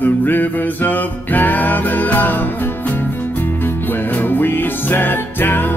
the rivers of Babylon, where we sat down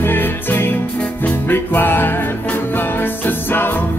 limiting required for us to solve.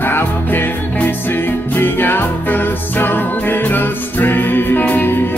How can we sing out the song in a strange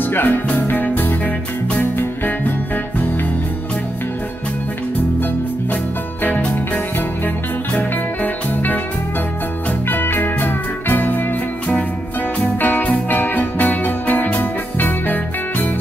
sky?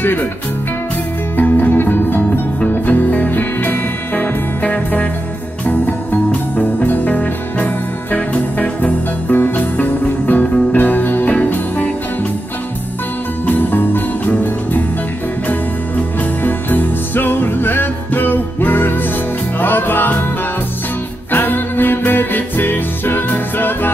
Stephen.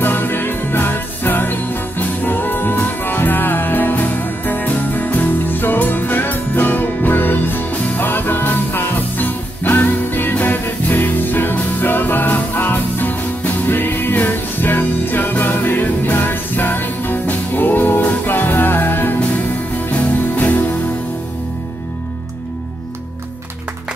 moment.